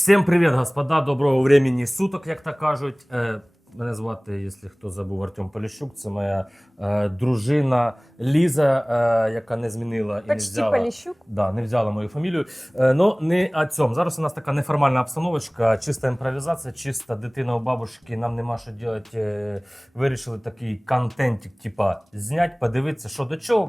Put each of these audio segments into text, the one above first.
Всім привіт, господа, доброго времени суток, як то кажуть. Е, мене звати, якщо хто забув, Артем Поліщук. Це моя е, дружина Ліза, е, яка не змінила і не взяла. Поліщук. Да, не взяла мою фамілію. Е, ну, не о цьому. Зараз у нас така неформальна обстановочка, чиста імпровізація, чиста дитина у бабушки. Нам нема що робити. Е, вирішили такий контентик, типа, зняти, подивитися, що до чого.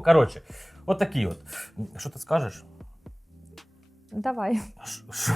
Коротше, от такий от. Що ти скажеш? Давай. Що?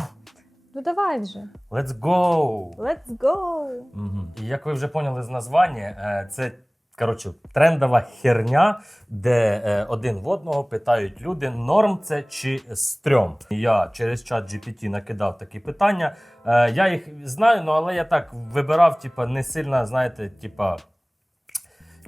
Ну давай вже. Let's go! Let's go. Мгм. І як ви вже поняли з названня, е, це коротше трендова херня, де е, один в одного питають люди, норм це чи стрьом. Я через чат GPT накидав такі питання. Е, Я їх знаю, ну але я так вибирав, типа, не сильно, знаєте, типа,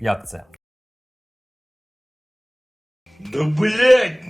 як це? Да блять,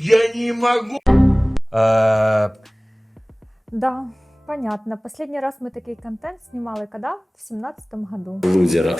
я не могу. Е, Да, понятно. Последний раз мы такой контент снимали когда? В семнадцатом году. лузера.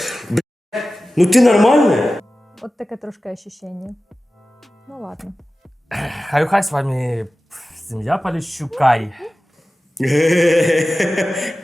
Ну ты нормальная? Вот таке трошки ощущение. Ну ладно. хай хай з вами сім'я Поліщукай.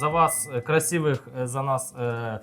За вас е, красивих, е, за нас е,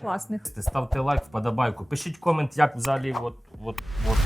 Класних. Ставте лайк, вподобайку. Пишіть комент, як взагалі от, от, от,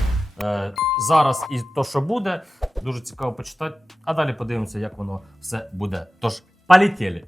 зараз і то, що буде. Дуже цікаво почитати. А далі подивимося, як воно все буде. Тож, полетіли.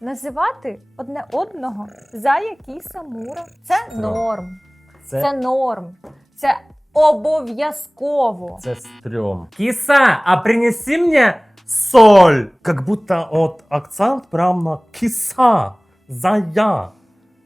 Називати одне одного за якісь амура. Це норм. Це, Це, норм. Це обов'язково. це стрьом. Киса, а принеси мені соль. Как будто от акцент прямо на киса. Зая.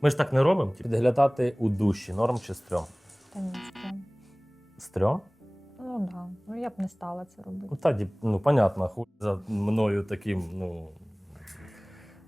Ми ж так не робимо. Підглядати у душі. Норм чи стрьом? Та ні, стрьом. Стрьом? Ну да. Ну я б не стала це робити. Ну, тоді, ну, понятно, хуй за мною таким, ну,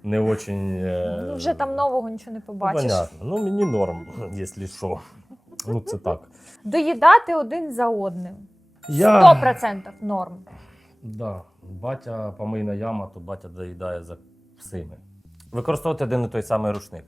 не очень... Е... Ну, вже там нового нічого не ну, понятно. Ну, мені норм, якщо що. Ну, це так. Доїдати один за одним. Я... 100% норм. Да. Батя помийна яма, то батя доїдає за псими. Використовувати один і той самий рушник.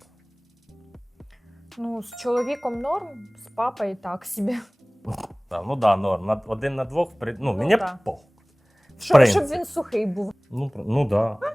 Ну, з чоловіком норм, з папою так собі. Ну да, норм. На, один на двох, при- ну, Ну, мені да. пох. Щоб, принципі. щоб він сухий був. Ну, про- ну да.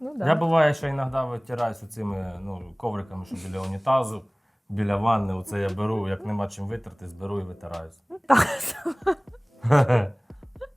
Ну, да. Я буває, що іноді витираюся цими ну, ковриками, що біля унітазу, біля ванни. Оце я беру, як нема чим витерти, зберу і витираюсь.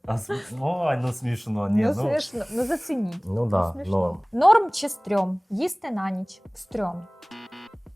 А см- Ой, ну смішно. Ні, ну, ну, смішно. Ну, зацініть. ну да, смішно. норм. Норм чи стрьом? Їсти на ніч. Стрьом.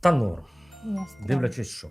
Та норм. Не стрьом. Дивлячись, що.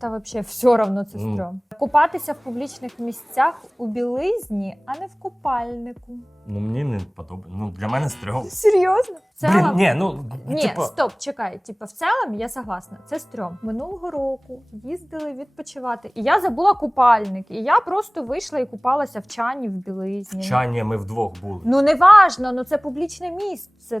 Та взагалі все одно це Ну. стрьом. Купатися в публічних місцях у білизні, а не в купальнику. Ну мені не подобається. Ну для мене стрьом. Серйозно? В Блін, ні, ну Ні, типа, стоп, чекай. Типа, в цілому я согласна. Це стрьом. Минулого року їздили відпочивати. І я забула купальник. І я просто вийшла і купалася в чані в білизні. чання ми вдвох були. Ну не важно, ну це публічне місце.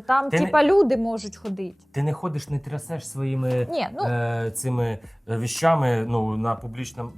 Там, Ти не- типа, люди можуть ходити. Ти не ходиш, не трясеш своїми Ні, ну е, цими е, віщами ну, на публічному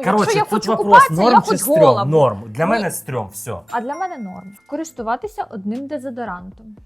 якщо Коротше, я тут хочу вопрос, купатися, норм я чи хоч стрьом? гола. буду. Норм. Для Ні. мене стрьом, все. А для мене норм. Користуватися одним дезодорантом.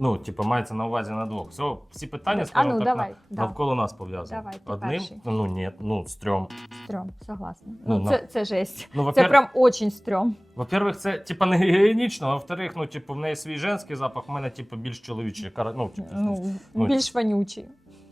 Ну, типу, мається на увазі на двох. Все, всі питання, А скажімо ну так, давай. на- Да. навколо нас пов'язані. Давай, ти Одним, перший. ну ні, ну, стрьом. Стрьом, согласна. Ну, Ну, на- це, це жесть. Ну, Це во-первых, прям очень стрьом. во-первых, це типа не гігієнічно, а во-вторых, ну, типу, в неї свій женський запах, в мене, типу, більш чоловічий. Кара- Ну, типу, Ну, ну, більш вонючий.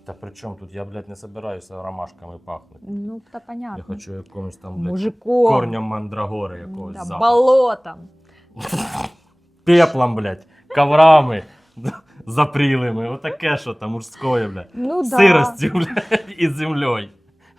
Та при чому тут? Я, блядь, не собираюся ромашками пахнути. Ну, та понятно. Я хочу якомусь там, блядь, Мужиком. корням мандрагори якогось да, запаху. болотом. Пеплом, блядь, коврами запрілими. Отаке що там мужськое, блядь. Ну да. Сиростю, блядь, і землею.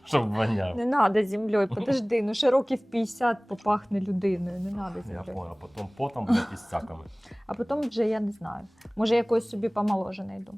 Щоб воняв. Не надо землею, подожди, ну ще років 50 попахне людиною, не надо Я землею. понял, потім потом, блядь, і стяками. А потім вже я не знаю. Може, якось собі помоложе знайду.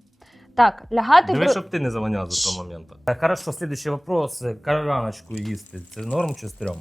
Так, лягати Диви, бро- щоб ти не завоняв за того моменту. Так, хорошо, слідуючий вопрос. Караночку їсти. Це норм чи стрьом?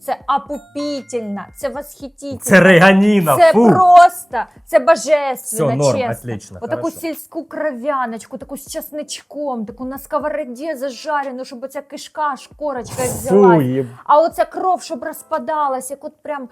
Це опупительно, це восхитительно. Це реганіна, Це фу! просто, це божественно, Все, норм, чесно. отлично, Отаку хорошо. сільську кров'яночку, таку з часничком, таку на сковороді зажарену, щоб оця кишка, шкорочка взялась. Фу. А оця кров, щоб розпадалась, як от прям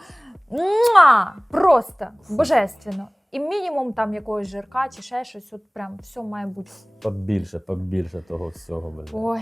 муа, просто божественно. І мінімум там якогось жирка чи ще щось, от прям все має бути. Побільше, побільше того всього, блядь. Ой,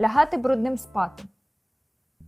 лягати брудним спати.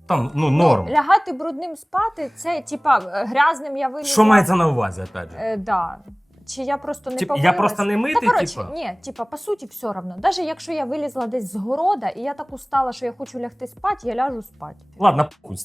Там, ну, норм. Ну, лягати брудним спати, це типа грязним я вилізла. Що мається на увазі, опять же? Е, да. Чи я просто не Тип, я просто не Та, коротше, типа? ні, типа, по суті, все одно. Навіть якщо я вилізла десь з города, і я так устала, що я хочу лягти спати, я ляжу спати. Ладно, похуй.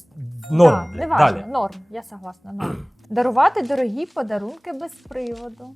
Норм, Да, блядь. не важно, Далі. норм, я согласна, норм. Дарувати дорогі подарунки без приводу.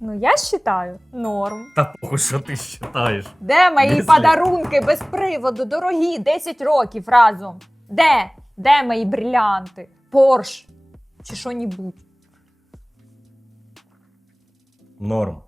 Ну, я вважаю, норм. Та похуй, що ти вважаєш. Де мої Без подарунки без приводу? Дорогі, 10 років разом. Де? Де мої брилянти? Порш чи що-нібудь? Норм.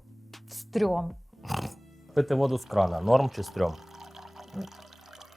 Стрьом. Пити воду з крана. Норм чи стрьом?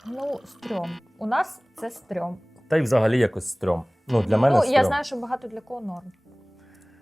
Ну, стрьом. У нас це стрьом. Та й взагалі якось стрьом. Ну, для мене ну, стрьом. я знаю, що багато для кого норм.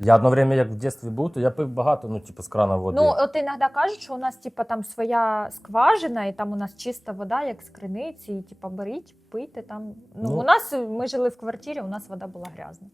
Я одно время, як в дитинстві був, то я пив багато, ну, типу, з крана води. Ну, от іноді кажуть, що у нас типа там своя скважина, і там у нас чиста вода, як з криниці, і типа беріть, пийте там. Ну, Ну. у нас ми жили в квартирі, у нас вода була грязна.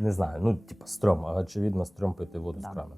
Не знаю, ну, типу, стрьом, а очевидно, стрьом пити воду Да. з крана.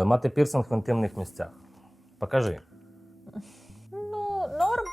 Е, мати пірсинг в інтимних місцях. Покажи. Ну, норм.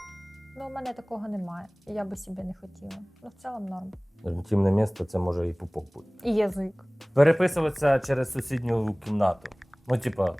Ну, у мене такого немає. Я би собі не хотіла. Ну, в цілому норм. Інтимне місце це може і пупок бути. І язик. Переписуватися через сусідню кімнату. Ну, типа,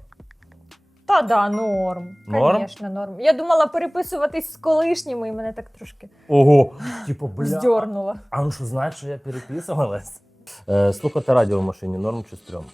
Та да, норм. Норм? Звісно, норм. Я думала переписуватись з колишніми, і мене так трошки ого, типу, бля. здьорнуло. А ну що, знаєш, що я переписувалась? Е, слухати радіо в машині, норм чи стрьом?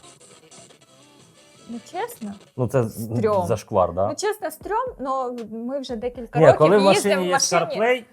Ну, чесно. Ну, це Стрьом. зашквар, да? Ну, чесно, стрьом, але ми вже декілька Ні, років коли в їздимо машині в є машині. CarPlay, е,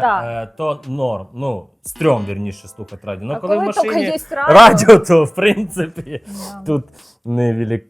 Да. е, то норм. Ну, стрьом, вірніше, слухати радіо. Ну, а коли, в тільки машині є радіо, радіо, то в принципі Да. тут невелик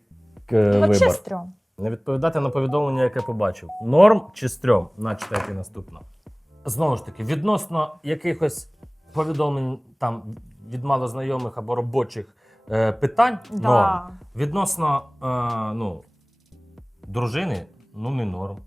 е, Ну, Вообще вибор. стрьом. Не відповідати на повідомлення, яке побачив. Норм чи стрьом? Начитайте наступно. Знову ж таки, відносно якихось повідомлень там від малознайомих або робочих е, питань, норм. Да. Відносно е, ну, дружини, ну не норм.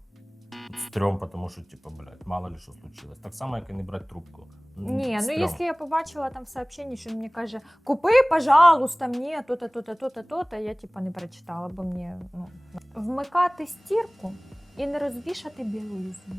Стрьом, тому що, типу, блядь, мало ли що случилось. Так само, як і не брати трубку. М, Ні, ну стрьом. якщо я побачила там в сообщенні, що мені каже, купи, пожалуйста, мені то-то, то-то, то-то, то-то, я типа не прочитала, бо мені ну. Вмикати стірку і не розвішати білизну.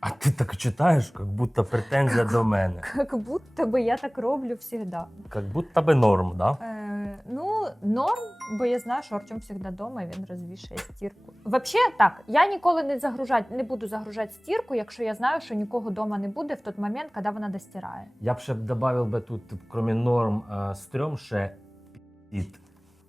А ти так читаєш, як будто претензія до мене. Як будто би я так роблю завжди. Як будто би норм, да? Е, ну, норм, бо я знаю, що Артем завжди вдома і він розвішає стірку. Взагалі, так, я ніколи не загружать, не буду загружати стірку, якщо я знаю, що нікого вдома не буде в той момент, коли вона достирає. Я б ще б добавив би тут, крім норм, е, стрьом, ще під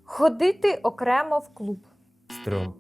Ходити окремо в клуб. стрьом.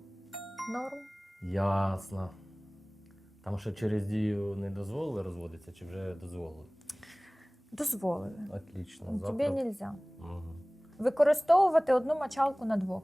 Норм. Ясно. Там ще через дію не дозволили розводитися, чи вже дозволили? Дозволили. Отлично. Ну, Тобі Завтра- нельзя. Мгм. Використовувати одну мочалку на двох.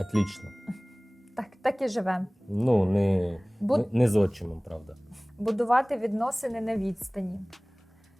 Отлично. Так, так і живемо. Ну, не, Бу- не, не з отчимом, правда. Будувати відносини на відстані.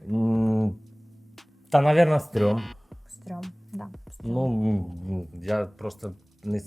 М, Та, напевно, стрьом. Стрьом. Да, стрьом. Ну, м, я просто не,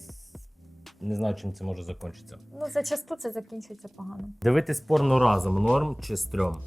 не знаю, чим це може закінчитися. ну, зачасту це закінчується погано. Дивитись порно разом, норм чи стрьом?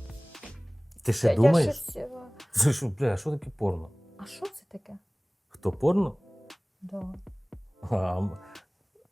Ти ще Я- я думаєш? щось, е, Це що, бля, що таке порно? А що це таке? Хто порно? Да. А, м,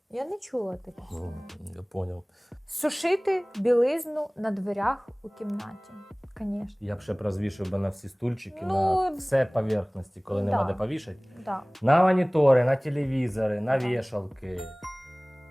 Я не чула таке. ну, я поняв. Сушити білизну на дверях у кімнаті. Звісно. Я б ще б розвішив би на всі стульчики, Ну, на все поверхності, коли да. нема де повішати. Да. На монітори, на телевізори, на Да. вішалки.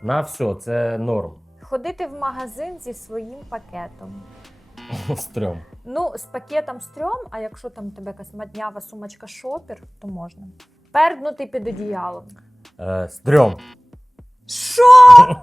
На все, це норм. Ходити в магазин зі своїм пакетом. Стрьом. Ну, з пакетом стрьом, а якщо там тебе якась маднява сумочка шопер, то можна. Перднути під одіялом. Е, стрьом. Що?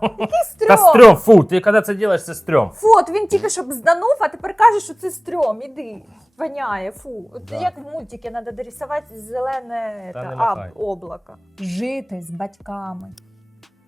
Який стрьом? Та стрьом, фу, ти коли це робиш, це стрьом. Фу, от він тільки що б зданув, а тепер каже, що це стрьом. Іди. Воняє, фу. От Да. як в мультикі треба дорисувати зелене Та та, не махай. облако. Жити з батьками.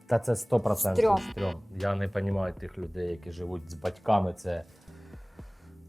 Та це 100% Стрьом. стрьом. Я не розумію тих людей, які живуть з батьками. Це.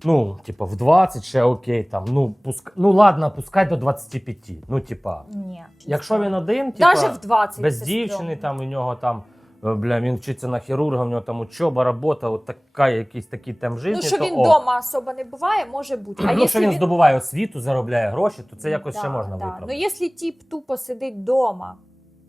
Ну, типа, в 20 ще окей, там, ну, пуск... ну ладно, пускай до 25. Ну, типа, Ні. якщо він один, типа, Даже в 20 без це дівчини, стрьом. там у нього там. е, Бля, він вчиться на хірурга, у нього там учоба, робота, от така, якийсь такий темп життя. Ну, що то він вдома особо не буває, може бути. А ну, якщо що він, здобуває освіту, заробляє гроші, то це якось ще можна да. виправдати. Ну, якщо тіп тупо сидить вдома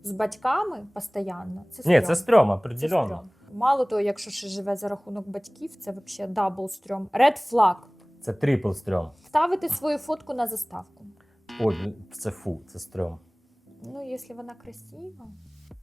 з батьками постійно, це Ні, стрьом. це стрьом, Це определенно. стрьом. Мало того, якщо ще живе за рахунок батьків, це взагалі дабл стрьом. Red flag. Це трипл стрьом. Ставити свою фотку на заставку. Ой, це фу, це стрьом. Ну, якщо вона красива,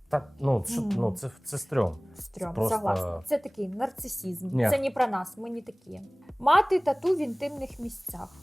Так, ну, що, Мгм. ну це, це стрьом. стрьом, Просто- согласна. Це такий нарцисізм. Ні. Це не про нас, ми не такі. Мати тату в інтимних місцях.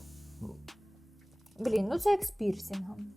Блін, ну це як з пірсингом.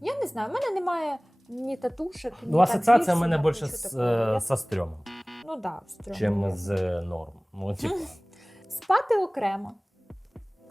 Я не знаю, в мене немає ні татушек, ні Ну, асоціація в мене більше з, такого. е, со стрьомом, Ну да, стрьом. чим з е, норм. Ну, типа, Спати окремо.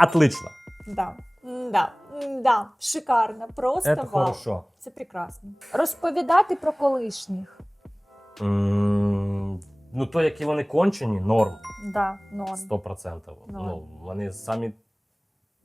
отлично. Да. Да. Да. Шикарно. Просто Це вау. хорошо. Це прекрасно. Розповідати про колишніх. М, Ну, то, які вони кончені, норм. Да, норм. 100%. Ну, вони самі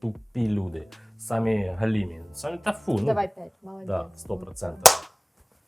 тупі люди, самі галімі. Самі та фу. Ну, Давай п'ять, молодець. да, 100%.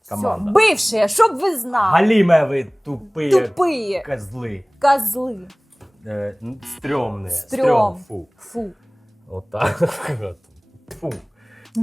Все, Команда. бившие, щоб ви знали. Галіме ви тупі Тупые козли. козли. Е, н- стрьомне. Стрьом. Фу. Фу. Отак. Фу.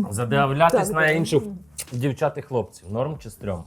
Задивлятись Так, на так. інших дівчат і хлопців. Норм чи стрьом?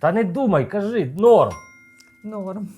Та не думай, кажи, норм. Норм.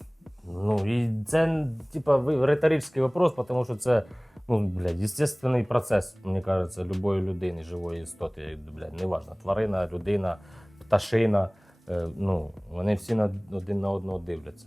Ну, і це, типа, ви- риторичний вопрос, тому що це, ну, блядь, естественний процес, мені кажеться, любої людини, живої істоти, блядь, неважно, тварина, людина, пташина, е, ну, вони всі на, один на одного дивляться.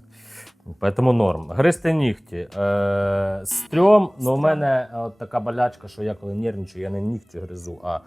Поэтому норм. Гристи нігті. Е, стрьом, ну, у мене от така болячка, що я коли нервничаю, я не нігті гризу, а е,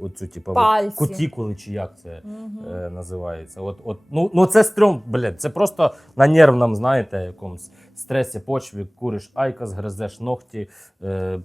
оцю, типу, Пальці. кутікули, чи як це Мгм. е, називається. От, от, ну, ну це стрьом, блядь, це просто на нервному, знаєте, якомусь стресі почві, куриш айкос, гризеш ногті. Е,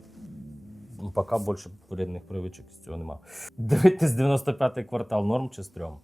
ну, поки більше вредних привичок з цього нема. Дивитись 95-й квартал, норм чи стрьом?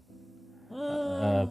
Е,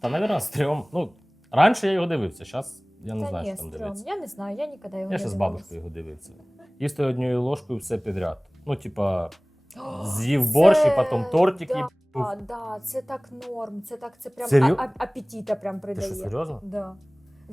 Та, напевно, стрьом. Ну, раніше я його дивився, зараз я не Та знаю, ні, що там стрьом. дивитися. Я не знаю, я ніколи його Я не ще з бабушкою його дивився. Їсти однією ложкою все підряд. Ну, типа, з'їв борщ і потім тортик і Да, да, це так норм, це так, це прям Серйо- а, а, апетита прям Ти придає. що, серйозно? Да.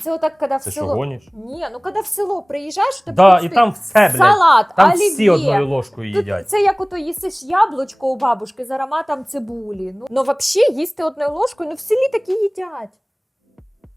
Це отак, коли в Це що, село. гониш? Ні, ну коли в село приїжджаєш, то Да, і там все, блядь. салат, Там олів'є. всі одною ложкою Тут їдять. це як ото їсиш яблучко у бабушки з ароматом цибулі. Ну, ну взагалі їсти одною ложкою, ну в селі такі їдять.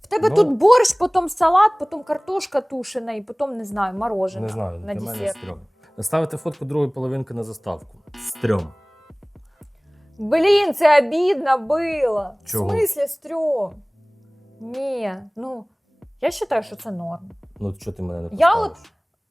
В тебе Ну. тут борщ, потім салат, потім картошка тушена і потім, не знаю, мороженое Не знаю, на для мене десерт. стрьом. Ставити фотку другої половинки на заставку. Стрьом. Блін, це обідно було. Чого? В смислі стрьом? Ні, ну, я вважаю, що це норм. Ну, що ти мене не Я поставиш?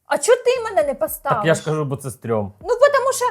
А чого ти мене не поставиш? Так я ж кажу, бо це стрьом. Ну, тому що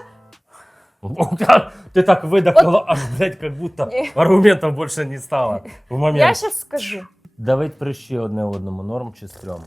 Ти так видохнула, аж, блядь, как будто Ні. аргументів більше не стало. В я момент. зараз скажу. Давить прищі одне одному, норм чи стрьом?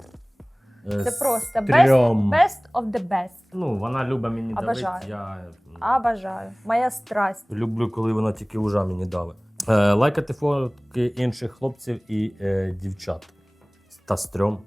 Е, Це просто best, стрьом. best of the best. Ну, вона любить мені давить, Обожаю. я м, Обожаю. Моя страсть. люблю, коли вона тільки ужа мені давить. Е, лайкати фотки інших хлопців і е, дівчат. Та стрьом.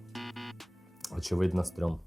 Очевидно, стрьом.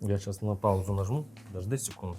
Я зараз на паузу нажму. Дожди секунду.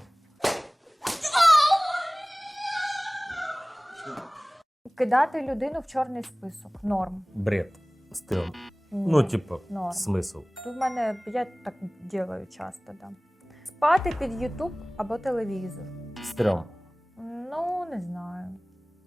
Кидати людину в чорний список. Норм. Бред. Стрьом. Ні, Ну, типу, норм. смисл. Тут в мене я так делаю часто, да. Спати під Ютуб або телевізор. Стрьом. Ну, не знаю.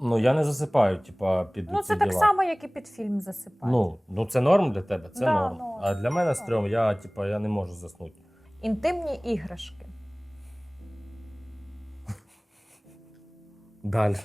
Ну, я не засипаю, типа, під Ну, ці це так діла. само, як і під фільм засипати. Ну, ну, це норм для тебе, це Да, норм. норм. А для мене стрьом, я, типа, я не можу заснути. Інтимні іграшки. Далі.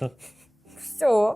Все.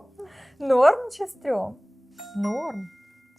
Норм чи стрьом? Норм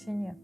чи ні?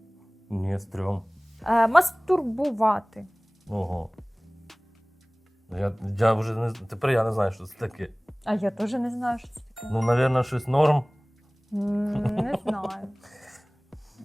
Ні, стрьом. Е, мастурбувати. Ого. Я, я вже не тепер я не знаю, що це таке. А я теж не знаю, що це таке. Ну, напевно, щось норм. М, Не знаю.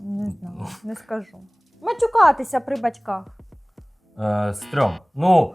Не знаю, не скажу. Матюкатися при батьках. Е, стрьом. Ну,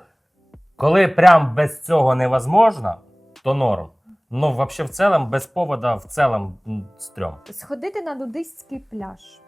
коли прям без цього невозможно, то норм. Ну, взагалі, в цілому, без повода, в цілому м, стрьом. Сходити на нудистський пляж.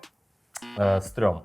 Е, стрьом.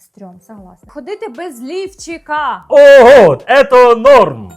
Стрьом, согласна. Ходити без лівчика. Ого, це норм!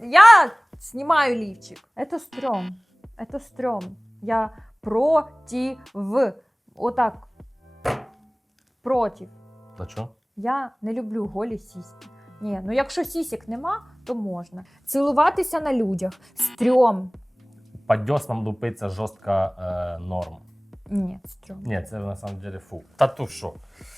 Я знімаю лівчик. Это стрьом. Это стрьом. Я против. Отак. Против. А що? Я не люблю голі сіськи. Ні, ну якщо сісік нема, то можна. Цілуватися на людях. Стрьом. По дьоснам лупиться жорстко е, норм. Ні, стрьом. Ні, це на самом деле фу. Та що?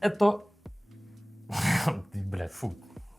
Это... Блядь, фу.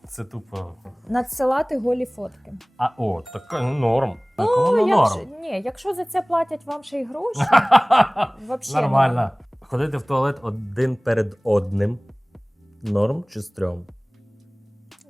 Це тупо. Надсилати голі фотки. А, о, так ну, норм. Ну, Ну, якщо, норм. ні, якщо за це платять вам ще й гроші, вообще Нормально. Ходити в туалет один перед одним. Норм чи стрьом? норм.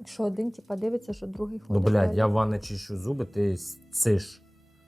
Що один, типа, дивиться, що другий Ну, ходить. блядь, далі. я в ванной чищу зуби, ти сиш.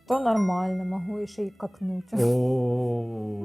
То нормально, можу і ще й какнути. О,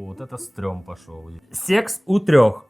вот это стрём пошел. Секс у трех.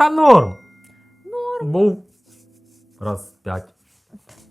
Та норм. Норм. Був раз п'ять.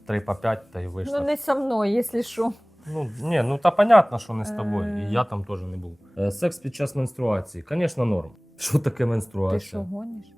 Три по п'ять, та й вийшло. ну не со мною, якщо що. Ну, ні, ну та понятно, що не з тобою. Е. І я там теж не був. Е, Секс під час менструації, звісно, норм. Що таке Ти менструація? що, гониш?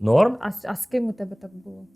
Норм? А, с- а з ким у тебе так було?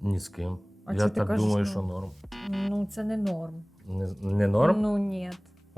Ні з ким. А я чого ти так кажеш думаю, норм? що норм. Ну, це не норм. Не, не норм? Ну ні.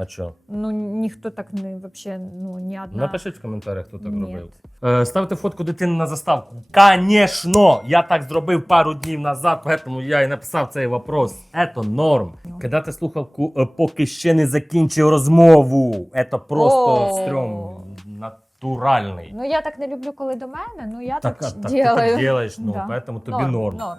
А що? Ну ніхто так не вообще, ну ні одна. Напишіть в коментарях, хто так Ні. робив. Е, ставте фотку дитини на заставку. Конечно! Я так зробив пару днів назад, тому я і написав цей вопрос. Ето норм. Кидати слухавку, е, поки ще не закінчив розмову. Ето просто О. стрьом. Натуральний. Ну я так не люблю, коли до мене, ну я Так, так, так, так, ти так делаєш, ну, Да. поэтому тобі Норм, норм. норм,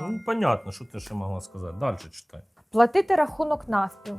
норм. Ну, понятно, що ти ще могла сказати. Далі читай. Платити рахунок навпіл.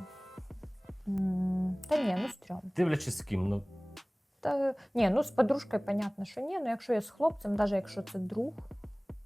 М, Та ні, ну стрьом. Дивлячись з ким. Ну, Та, ні, ну з подружкою, понятно, що ні. Ну якщо я з хлопцем, навіть якщо це друг,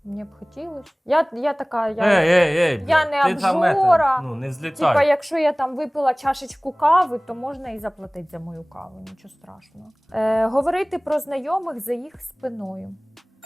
мені б хотілося. Я, я така, я, ей, ей, ей, я не ти там, обжора. Ну, не типа, якщо я там випила чашечку кави, то можна і заплатити за мою каву, нічого страшного. Е, говорити про знайомих за їх спиною.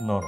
Норм.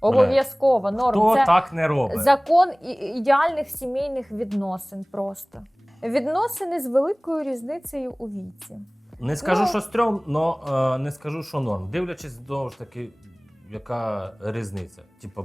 Обов'язково, норм. Хто Це так не робить? закон і- ідеальних сімейних відносин просто. Відносини з великою різницею у віці. Не скажу, Ну. що стрьом, але не скажу, що норм. Дивлячись знову ж таки, яка різниця. Типа,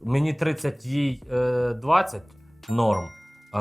мені 30, їй е, 20 норм. Е,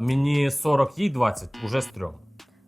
мені 40, їй 20 уже стрьом.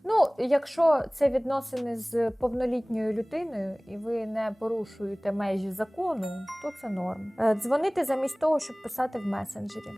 Ну, якщо це відносини з повнолітньою людиною, і ви не порушуєте межі закону, то це норм. Е, Дзвонити замість того, щоб писати в месенджері.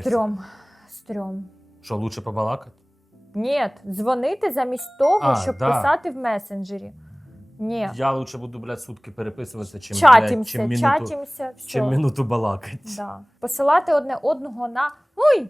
Стрьом. Стрьом. Що, лучше побалакати? Ні, дзвонити замість того, А, щоб да. писати в месенджері. Ні. Я лучше буду, блядь, сутки переписуватися, чим, блядь, Чатімся, чим, минуту, чатімся, все. чим минуту балакати. Да. Посилати одне одного на Ой!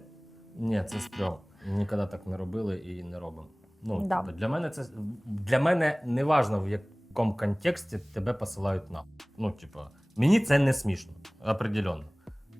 Ні, це стрьом. Ніколи так не робили і не робимо. Ну, Да. типу, для мене це для мене не важно, в якому контексті тебе посилають на. Ну, типу, мені це не смішно, определенно.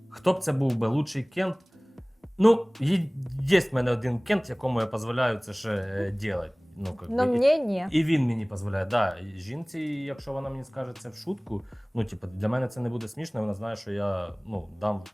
Хто б це був би лучший кент? Ну, є, в мене один кент, якому я дозволяю це ще е, делать. Ну, как Ну би, і- мені ні. і він мені дозволяє. Да, і жінці, якщо вона мені скаже це в шутку, ну, типу, для мене це не буде смішно, вона знає, що я ну, дам.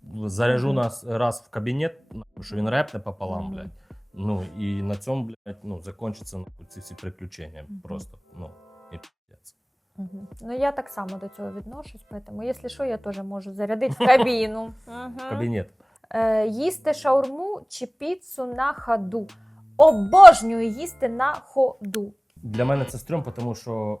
Заряжу нас раз в кабінет, що він репне пополам, блядь. Ну і на цьому, блядь, ну, закінчаться нахуй, ці всі приключення. Просто, ну, і піздець. Мгм. Ну я так само до цього відношусь, тому якщо що, я теж можу зарядити в кабіну. Мгм. Кабінет. Е, їсти шаурму чи піцу на ходу. Обожнюю їсти на ходу. Для мене це стрьом, тому що.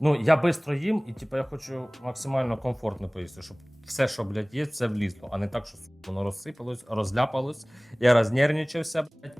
Ну, я швидко їм, і типу, я хочу максимально комфортно поїсти, щоб все, що, блядь, є, це влізло, а не так, що воно розсипалось, розляпалось, я рознервничався, блядь,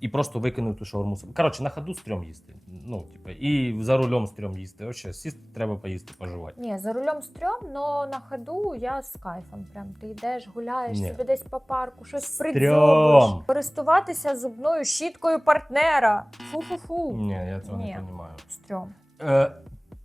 і просто викинув ту шаурму. Коротше, на ходу стрьом їсти. Ну, типу, і за рулем стрьом їсти. Вообще, сісти треба поїсти, пожувати. Ні, за рулем стрьом, але на ходу я з кайфом. Прям ти йдеш, гуляєш Ні. собі десь по парку, щось Стрьом. придзьобиш. Користуватися зубною щіткою партнера. Фу-фу-фу. Ні, я цього Ні. не розумію. Стрьом. Е,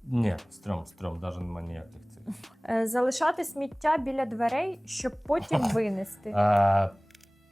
ні, стрьом, стрьом, навіть немає ніяких цих. Е, залишати сміття біля дверей, щоб потім винести. Е,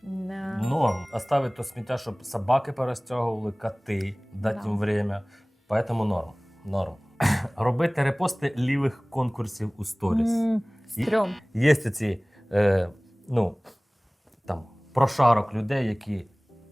Не. Норм. Оставить то сміття, щоб собаки порозтягували, коти, дати Да. їм время. Поэтому норм. Норм. Робити репости лівих конкурсів у сторіс. М, Стрьом. Є ці, е, ну, там, прошарок людей, які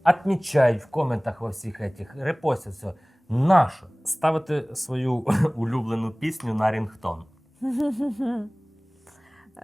відмічають в коментах во всіх этих, репостять все. Нащо? Ставити свою улюблену пісню на рінгтон.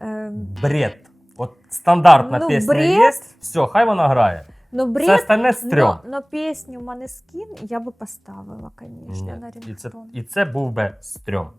Ем, Бред. От стандартна Ну, пісня бред. є, все, хай вона грає. Ну, Все бред, остальне стрьом. но, но пісню Манескін я би поставила, звісно, на і, це, і це був би стрьом.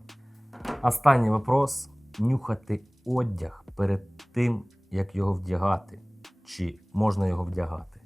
Останній вопрос: нюхати одяг перед тим, як його вдягати, чи можна його вдягати.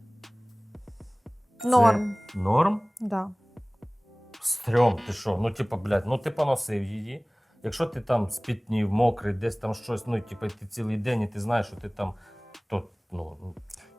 Це Норм. Норм? Да. Стрьом, ти що? Ну, типа, блядь, ну ти поносив її. Якщо ти там спітнів, мокрий, десь там щось, ну, типа, ти цілий день і ти знаєш, що ти там, то ну,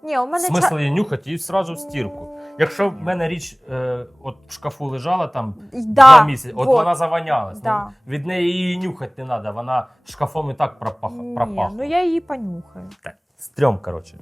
Ні, у мене смисл ча- її нюхати і сразу в стірку. Якщо в мене річ е, от в шкафу лежала там Да, два місяці, от вот. вона завонялась. Да. Ну, від неї її нюхати не треба, вона шкафом і так пропах, Ні, пропахла. ну я її понюхаю. Стрём, короче.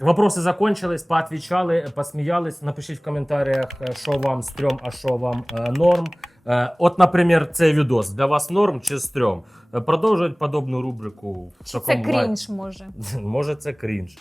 Вопросы закончились, поотвечали, посмеялись. Напишіть в коментарях, що вам стрьом, а що вам е, норм. Е, от, наприклад, цей відос для вас норм чи стрьом. Продовжують подобну рубрику. В Це крінж може. Може, це крінж.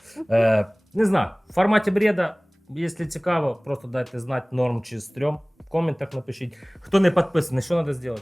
Не знаю, в форматі бреда, якщо цікаво, просто дайте знати норм чи стрьом. В коментах напишіть. Хто не підписаний, що треба зробити?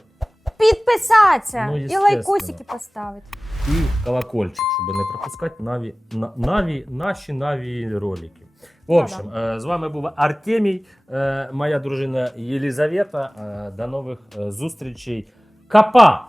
Підписатися Ну, і естественно. лайкосики поставити. і колокольчик, щоб не пропускати наві, на- наві, наші наві ролики. В общем, е, з вами був Артемій, е, моя дружина Єлізавета. Е, До нових е, зустрічей. Капа!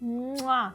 Муа.